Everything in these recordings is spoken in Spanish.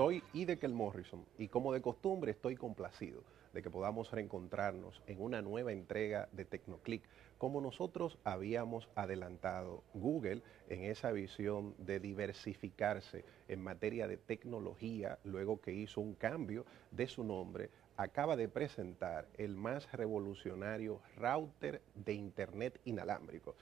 Soy Idekel Morrison. Y como de costumbre estoy complacido de que podamos reencontrarnos en una nueva entrega de Tecnoclick, como nosotros habíamos adelantado Google en esa visión de diversificarse en materia de tecnología, luego que hizo un cambio de su nombre, acaba de presentar el más revolucionario router de Internet inalámbrico.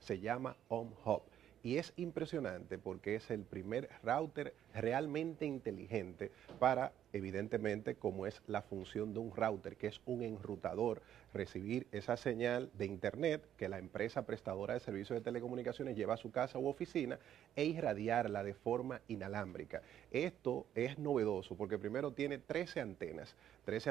Se llama HomeHub y es impresionante porque es el primer router realmente inteligente para evidentemente como es la función de un router, que es un enrutador, recibir esa señal de internet que la empresa prestadora de servicios de telecomunicaciones lleva a su casa u oficina e irradiarla de forma inalámbrica. Esto es novedoso porque primero tiene 13 antenas, 13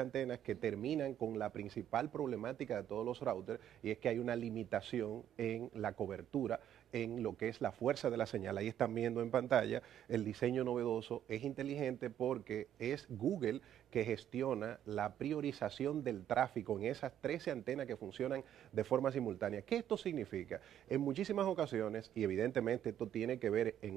antenas que terminan con la principal problemática de todos los routers y es que hay una limitación en la cobertura, en lo que es la fuerza de la señal. Ahí están viendo en pantalla el diseño novedoso, es inteligente porque es Google que gestiona la priorización del tráfico en esas 13 antenas que funcionan de forma simultánea. ¿Qué esto significa? En muchísimas ocasiones, y evidentemente esto tiene que ver en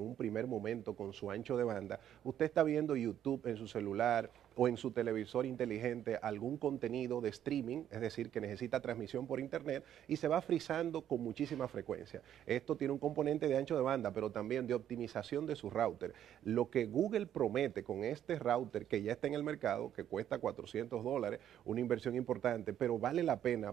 un primer momento con su ancho de banda, usted está viendo YouTube en su celular o en su televisor inteligente algún contenido de streaming, es decir, que necesita transmisión por internet y se va frizando con muchísima frecuencia. Esto tiene un componente de ancho de banda, pero también de optimización de su router. Lo que Google promete con este router que ya está en el mercado, que cuesta 400 dólares, una inversión importante, pero vale la pena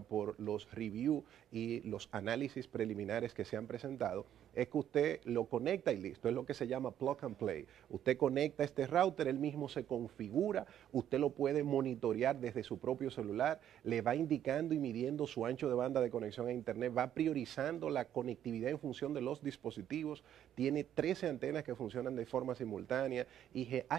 por los reviews y los análisis preliminares que se han presentado, es que usted lo conecta y listo, es lo que se llama plug and play. Usted conecta este router, él mismo se configura, usted lo puede monitorear desde su propio celular, le va indicando y midiendo su ancho de banda de conexión a internet, va priorizando la conectividad en función de los dispositivos, tiene 13 antenas que funcionan de forma simultánea y ha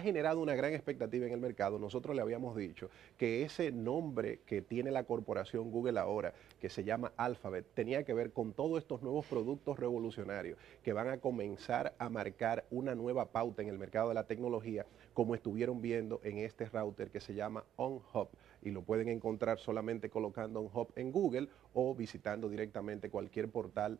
generado una gran expectativa en el mercado. Nosotros le habíamos dicho que ese nombre que tiene la corporación Google ahora, que se llama Alphabet, tenía que ver con todos estos nuevos productos revolucionarios que van a comenzar a marcar una nueva pauta en el mercado de la tecnología, como estuvieron viendo en este router que se llama OnHub y lo pueden encontrar solamente colocando OnHub en Google o visitando directamente cualquier portal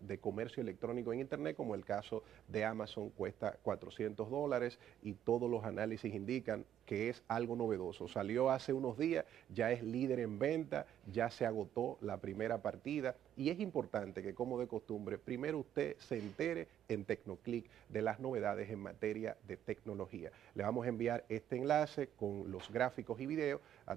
de comercio electrónico en Internet, como el caso de Amazon, cuesta 400 dólares y todos los análisis indican que es algo novedoso. Salió hace unos días, ya es líder en venta, ya se agotó la primera partida y es importante que como de costumbre, primero usted se entere en Tecnoclick de las novedades en materia de tecnología. Le vamos a enviar este enlace con los gráficos y videos a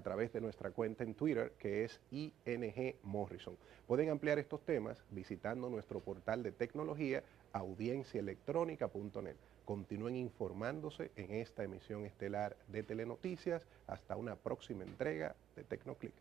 través de nuestra cuenta en Twitter que es ING Morrison. Pueden ampliar estos temas visitando nuestro portal de tecnología audienciaelectrónica.net. Continúen informándose en esta emisión estelar de Telenoticias. Hasta una próxima entrega de Tecnoclick.